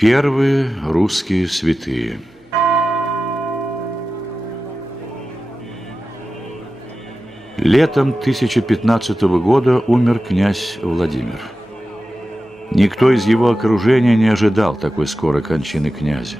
Первые русские святые Летом 1015 года умер князь Владимир. Никто из его окружения не ожидал такой скорой кончины князя.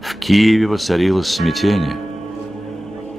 В Киеве воцарилось смятение.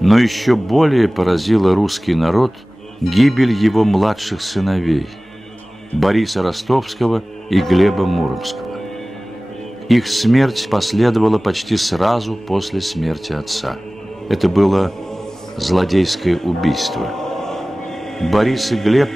Но еще более поразило русский народ гибель его младших сыновей – Бориса Ростовского и Глеба Муромского. Их смерть последовала почти сразу после смерти отца. Это было злодейское убийство. Борис и Глеб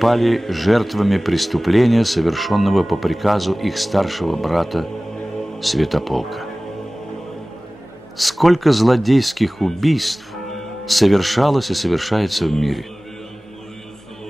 пали жертвами преступления, совершенного по приказу их старшего брата Святополка. Сколько злодейских убийств совершалось и совершается в мире.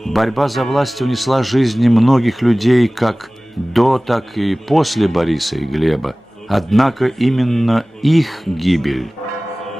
Борьба за власть унесла жизни многих людей как до, так и после Бориса и Глеба. Однако именно их гибель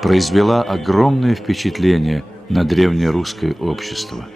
произвела огромное впечатление на древнерусское общество.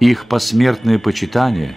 Их посмертное почитание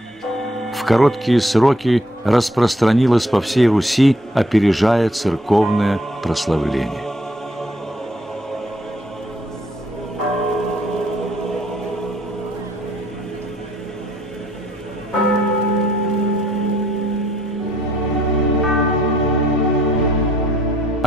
в короткие сроки распространилось по всей Руси, опережая церковное прославление.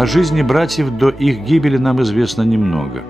О жизни братьев до их гибели нам известно немного.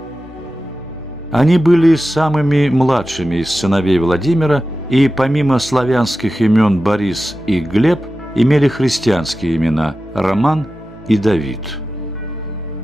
Они были самыми младшими из сыновей Владимира и помимо славянских имен Борис и Глеб имели христианские имена Роман и Давид.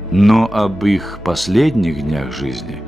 Но об их последних днях жизни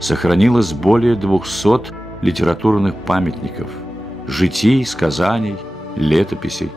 сохранилось более 200 литературных памятников, житий, сказаний, летописей.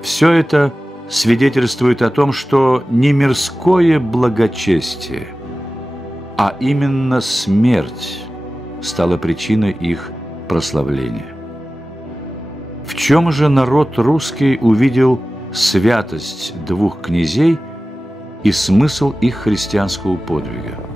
Все это – свидетельствует о том, что не мирское благочестие, а именно смерть стала причиной их прославления. В чем же народ русский увидел святость двух князей и смысл их христианского подвига?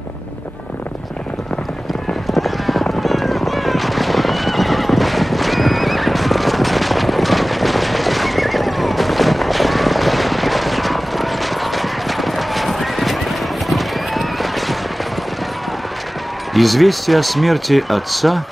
Известие о смерти отца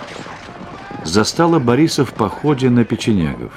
застало Бориса в походе на печенегов.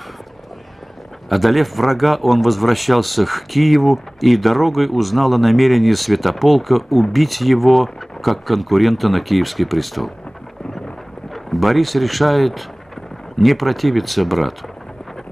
Одолев врага, он возвращался к Киеву и дорогой узнал о намерении Святополка убить его как конкурента на киевский престол. Борис решает не противиться брату,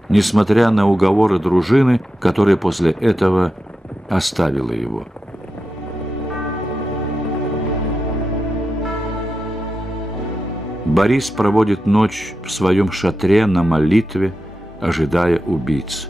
несмотря на уговоры дружины, которая после этого оставила его. Борис проводит ночь в своем шатре на молитве, ожидая убийц.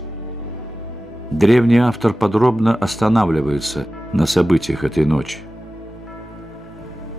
Древний автор подробно останавливается на событиях этой ночи.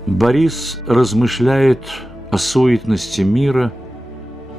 Борис размышляет о суетности мира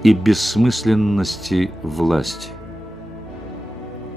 и бессмысленности власти.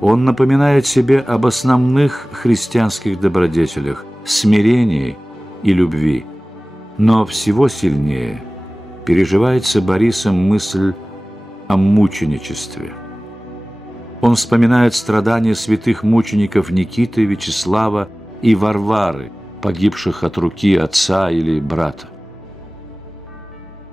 Он напоминает себе об основных христианских добродетелях – смирении и любви, но всего сильнее – переживается Борисом мысль о мученичестве. Он вспоминает страдания святых мучеников Никиты, Вячеслава и Варвары, погибших от руки отца или брата.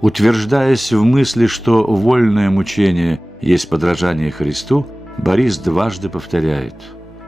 Утверждаясь в мысли, что вольное мучение есть подражание Христу, Борис дважды повторяет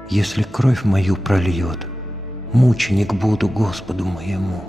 «Если кровь мою прольет, мученик буду Господу моему»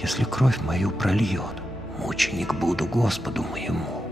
если кровь мою прольет, мученик буду Господу моему».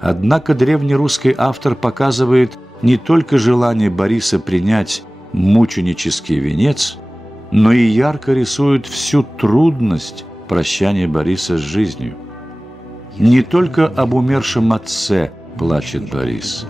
Однако древнерусский автор показывает не только желание Бориса принять мученический венец, но и ярко рисует всю трудность прощания Бориса с жизнью. Не только об умершем отце плачет Борис,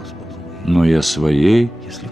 но и о своей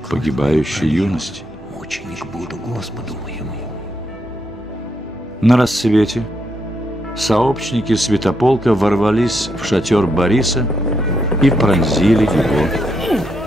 погибающей юности. Мученик буду Господу моему. На рассвете сообщники Святополка ворвались в шатер Бориса и пронзили его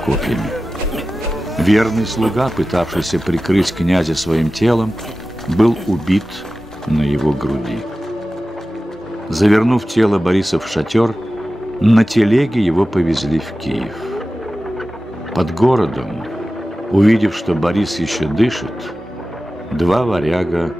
копьями. Верный слуга, пытавшийся прикрыть князя своим телом, был убит на его груди. Завернув тело Бориса в шатер, на телеге его повезли в Киев. Под городом, увидев, что Борис еще дышит, два варяга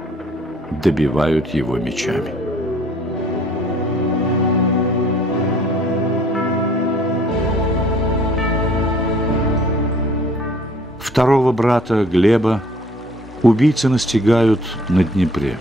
добивают его мечами. Второго брата Глеба убийцы настигают на Днепре.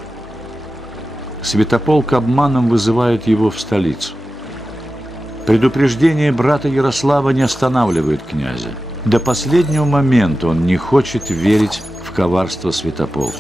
Святополк обманом вызывает его в столицу. Предупреждение брата Ярослава не останавливает князя. До последнего момента он не хочет верить в коварство Святополка.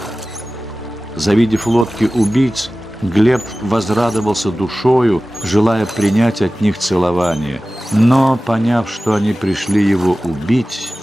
Завидев лодки убийц, Глеб возрадовался душою, желая принять от них целование. Но, поняв, что они пришли его убить,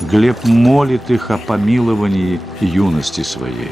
Глеб молит их о помиловании юности своей.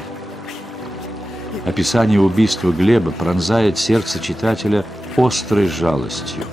Описание убийства Глеба пронзает сердце читателя острой жалостью.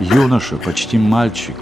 Юноша, почти мальчик,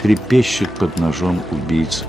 трепещет под ножом убийцы.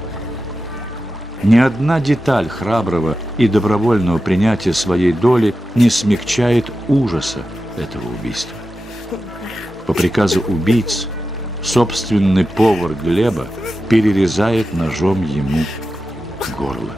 Ни одна деталь храброго и добровольного принятия своей доли не смягчает ужаса этого убийства. По приказу убийц собственный повар Глеба перерезает ножом ему горло.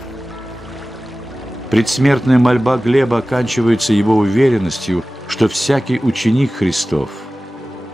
Предсмертная мольба Глеба оканчивается его уверенностью, что всякий ученик Христов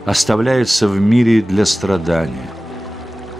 оставляется в мире для страдания,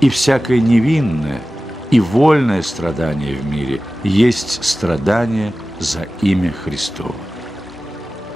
и всякое невинное и вольное страдание в мире есть страдание за имя Христово.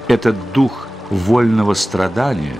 Этот дух вольного страдания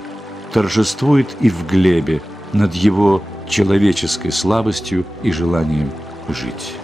торжествует и в Глебе над его человеческой слабостью и желанием жить.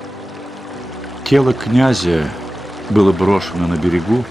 Тело князя было брошено на берегу,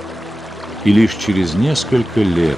и лишь через несколько лет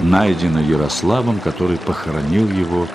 найдено Ярославом, который похоронил его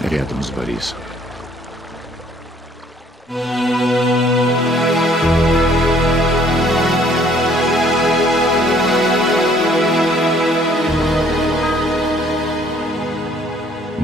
рядом с Борисом.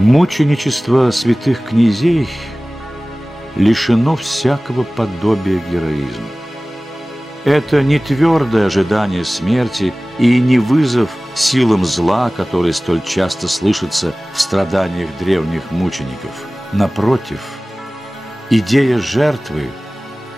Мученичество святых князей лишено всякого подобия героизма. Это не твердое ожидание смерти и не вызов силам зла, который столь часто слышится в страданиях древних мучеников. Напротив, идея жертвы,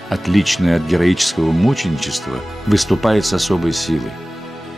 отличная от героического мученичества, выступает с особой силой.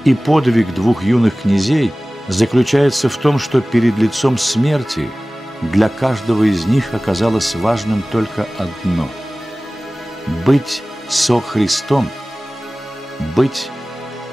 И подвиг двух юных князей – заключается в том, что перед лицом смерти для каждого из них оказалось важным только одно – быть со Христом, быть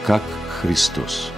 как Христос.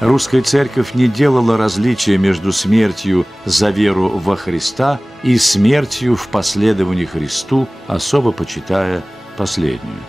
Русская церковь не делала различия между смертью за веру во Христа и смертью в последовании Христу, особо почитая последнюю.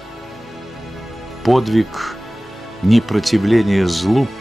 Подвиг непротивления злу –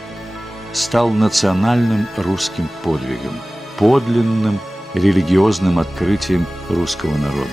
стал национальным русским подвигом, подлинным религиозным открытием русского народа.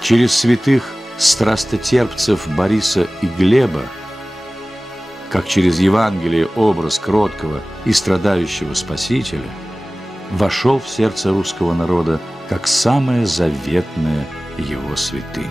Через святых страстотерпцев Бориса и Глеба, как через Евангелие образ кроткого и страдающего Спасителя, вошел в сердце русского народа как самая заветная его святыня.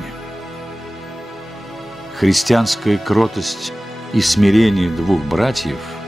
Христианская кротость и смирение двух братьев –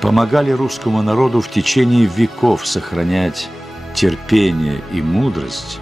помогали русскому народу в течение веков сохранять терпение и мудрость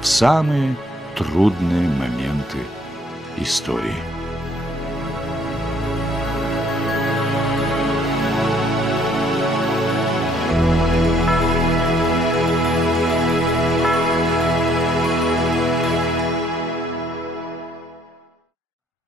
в самые трудные моменты истории.